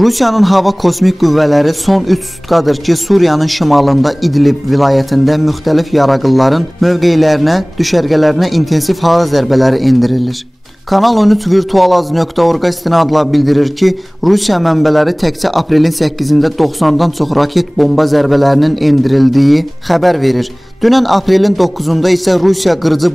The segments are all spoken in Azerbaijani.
Rusiyanın hava kosmik qüvvələri son 3 sutkadır ki, Suriyanın şimalında İdlib vilayətində müxtəlif yaraqlıların mövqeylərinə, düşərgələrinə intensiv hava zərbələri endirilir. Kanal 13 virtualaz.org istinadla bildirir ki, Rusiya mənbələri təkcə aprelin 8-də 90-dan çox raket bomba zərbələrinin endirildiyi xəbər verir. Dünən aprelin 9-da isə Rusiya qırıcı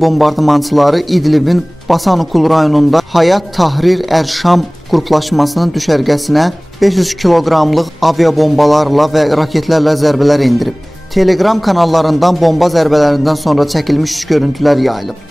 bombardmançıları İdlibin Basanukul rayonunda Hayat Tahrir Ərşam qruplaşmasının düşərgəsinə 500 kiloqramlıq aviabombalarla və raketlərlə zərbələr endirib. Telegram kanallarından bomba zərbələrindən sonra çəkilmiş görüntülər yayılıb.